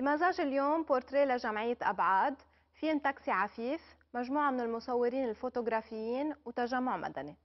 بمزاج اليوم بورتريه لجمعية أبعاد. فين تاكسي عفيف مجموعة من المصورين الفوتوغرافيين وتجمع مدني.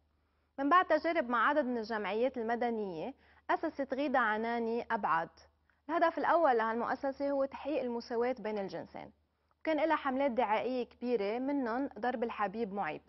من بعد تجارب مع عدد من الجمعيات المدنية أسست غيدا عناني أبعاد. الهدف الأول لهالمؤسسة هو تحقيق المساواة بين الجنسين. وكان لها حملات دعائية كبيرة منهم ضرب الحبيب معيب.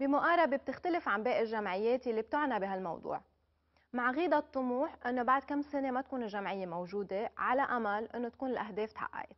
بمقاربة بتختلف عن باقي الجمعيات اللي بتعنى بهالموضوع. مع غيدا الطموح إنه بعد كم سنة ما تكون الجمعية موجودة على أمل إنه تكون الأهداف تحققت.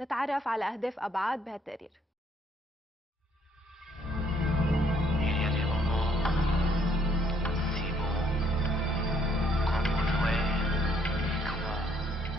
نتعرف على أهداف أبعاد بهالتقرير.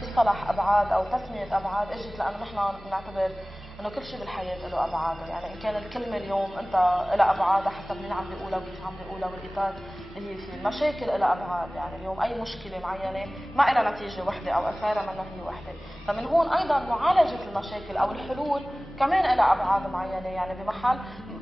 مصطلح أبعاد أو تسمية أبعاد إجت لأنه نحن بنعتبر إنه كل شيء بالحياة له ابعاد يعني إن كان الكلمة اليوم أنت لها ابعاد حسب مين عم بيقولها وكيف عم بيقولها والإطار اللي هي فيه. المشاكل لها أبعاد. يعني اليوم أي مشكلة معينة ما لها نتيجة وحدة أو أثارها منها هي وحدة. فمن هون أيضا معالجة المشاكل أو الحلول كمان لها أبعاد معينة. يعني بمحل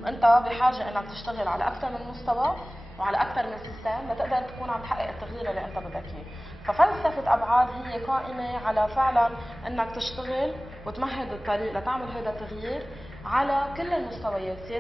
أنت بحاجة إنك تشتغل على أكثر من مستوى وعلى أكثر من سيستم لتقدر تكون عم تحقق التغيير اللي أنت بدك إياه. ففلسفة أبعاد هي قائمة على فعلا إنك تشتغل وتمهد الطريق لتعمل هذا التغيير على كل المستويات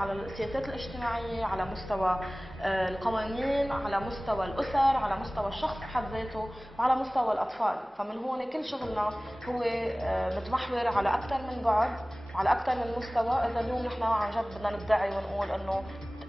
على السياسات الاجتماعية على مستوى آه، القوانين على مستوى الأسر على مستوى الشخص بحد ذاته وعلى مستوى الأطفال. فمن هون كل شغلنا هو آه، متمحور على أكثر من بعد وعلى أكثر من مستوى. إذا اليوم نحن عن جد بدنا ندعي ونقول إنه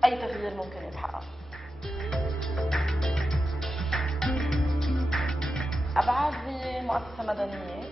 أي تغيير ممكن يتحقق. هي مؤسسه مدنيه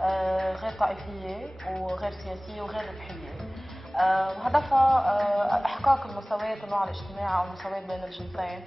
آه، غير طائفيه وغير سياسيه وغير ربحيه آه، وهدفها احقاق المساواه النوع الاجتماعي أو المساواه بين الجنسين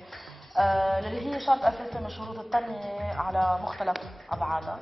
اللي هي شرط اساسي من شروط التنمية على مختلف أبعادها.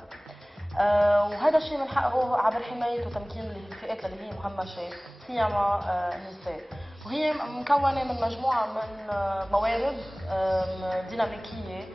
وهذا الشيء بنحققه عبر حمايه وتمكين الفئات اللي هي مهمشه سيما النساء وهي مكونه من مجموعة من موارد ديناميكية آه،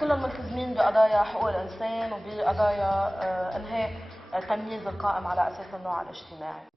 كلهم ملتزمين بقضايا حقوق الإنسان وبقضايا آه، أنهاء التمييز القائم على أساس النوع الاجتماعي.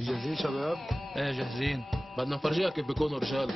جاهزين شباب؟ إيه جاهزين بدنا نفرجيها كيف بيكونوا رجال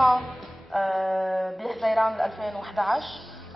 آه، بحزيران 2011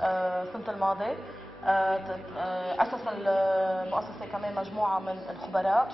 آه، السنة الماضية. آه، أسس المؤسسة كمان مجموعة من الخبراء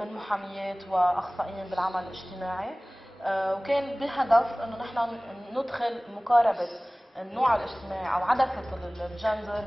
من محاميات وأخصائيين بالعمل الاجتماعي. وكان بهدف إنه نحن ندخل مقاربة النوع الاجتماعي أو عدسه الجندر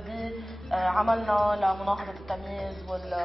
بعملنا لمناهضة التمييز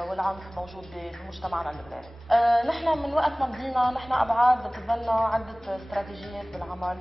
والعنف الموجود بمجتمعنا اللبناني. آه، نحن من وقت ما بدينا نحن أبعاد بتبنى عدة استراتيجيات بالعمل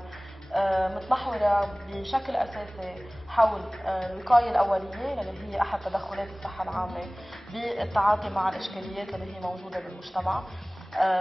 آه، متمحورة بشكل أساسي حول آه، الوقاية الأولية اللي هي أحد تدخلات الصحة العامة بالتعاطي مع الإشكاليات اللي هي موجودة بالمجتمع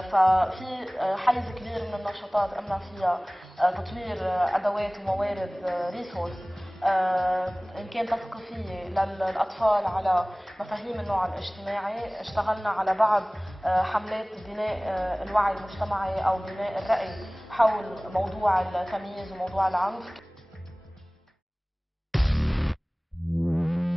ففي حيز كبير من النشاطات قمنا فيها آه، تطوير آه، أدوات وموارد ريسورس آه، إن كان تثقيفيه للأطفال على مفاهيم النوع الاجتماعي. اشتغلنا على بعض حملات بناء الوعي المجتمعي أو بناء الرأي حول موضوع التمييز وموضوع العنف.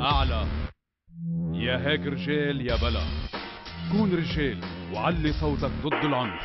أعلى. يا هيك رجال يا بلا. كون رجال وعلي صوتك ضد العنف.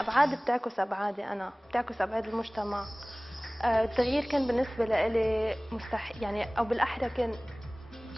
أبعاد بتعكس أبعادي أنا بتعكس أبعاد المجتمع. آه، التغيير كان بالنسبة لإلي مستحيل يعني أو بالأحرى كان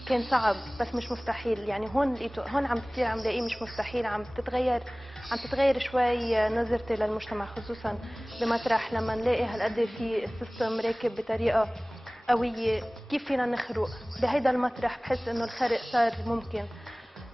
كان صعب بس مش مستحيل. يعني هون لقيته هون عم بتصير عم لاقيه مش مستحيل. عم تتغير عم تتغير شوي نظرتي للمجتمع خصوصا بمطرح لما نلاقي هالقد في السيستم راكب بطريقة قوية. كيف فينا نخرق؟ بهيدا المطرح بحس إنه الخرق صار ممكن.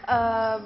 آه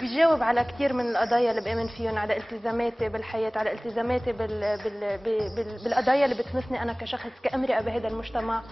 بيجاوب على كثير من القضايا اللي بآمن فيهم على التزاماتي بالحياة على التزاماتي بال بال بال بالقضايا اللي بتمسني أنا كشخص كامراه بهذا المجتمع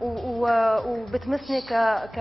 وبتمسني ك ك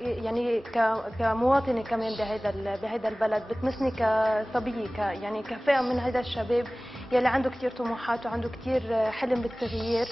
يعني ك كمواطنة كمان بهذا بهذا البلد بتمسني كصبية ك يعني كفئة من هذا الشباب يلي عنده كثير طموحات وعنده كثير حلم بالتغيير.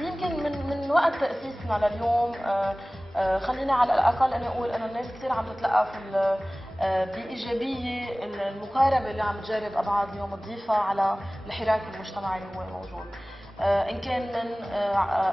يمكن من من وقت تأسيسنا لليوم آه، خليني على الأقل اني أقول أنه الناس كثير عم تتلقى في آه، بإيجابية المقاربة اللي عم تجرب أبعاد اليوم تضيفها على الحراك المجتمعي اللي هو موجود. آه، إن كان من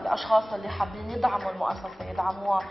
الأشخاص اللي حابين يدعموا المؤسسة يدعموها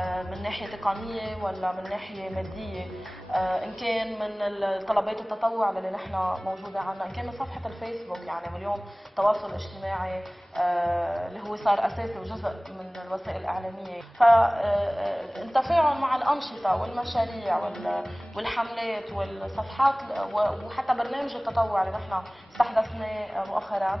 من ناحية تقنية ولا من ناحية مادية؟ آه، إن كان من طلبات التطوع اللي نحن موجودة عنا إن كان من صفحة الفيسبوك يعني واليوم التواصل الاجتماعي آه، اللي هو صار أساسي وجزء من الوسائل الإعلامية. فالتفاعل مع الأنشطة والمشاريع وال- والحملات والصفحات وحتى برنامج التطوع اللي نحن استحدثناه مؤخرا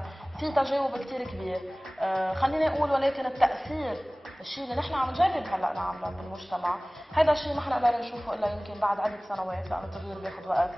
في تجاوب كثير كبير. آه، خليني أقول ولكن التأثير الشيء اللي نحن عم نجرب هلأ نعمله بالمجتمع. هذا الشيء ما حنقدر نشوفه إلا يمكن بعد عده سنوات لأنه التغيير بياخذ وقت.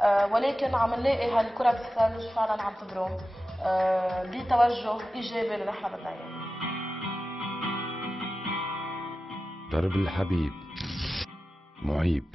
آه، ولكن عم نلاقي هالكرة الثلج فعلا عم تبرم آه، بتوجه إيجابي اللي نحن بدنا إياه. درب الحبيب معيب.